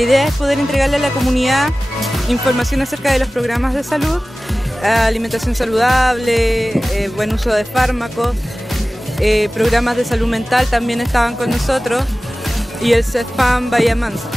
idea es poder entregarle a la comunidad información acerca de los programas de salud, alimentación saludable, eh, buen uso de fármacos, eh, programas de salud mental también estaban con nosotros y el CEFAM Bahía Mansa,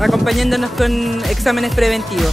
acompañándonos con exámenes preventivos.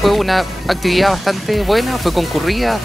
Fue una actividad bastante buena, fue concurrida,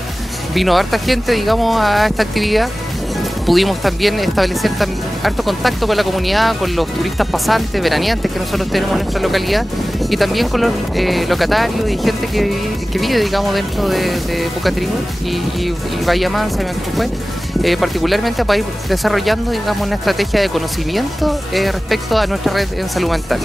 vino harta gente, digamos, a esta actividad. Pudimos también establecer harto contacto con la comunidad, con los turistas pasantes, veraneantes que nosotros tenemos en nuestra localidad y también con los eh, locatarios y gente que, vive, digamos, dentro de, de y, y, Bahía Mansa y eh, particularmente para ir desarrollando digamos, una estrategia de conocimiento eh, respecto a nuestra red en salud mental,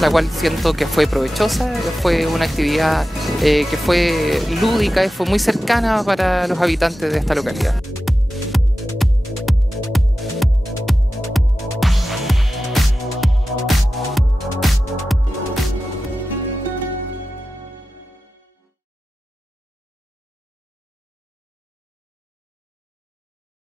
la cual siento que fue provechosa, fue una actividad eh, que fue lúdica y fue muy cercana para los habitantes de esta localidad.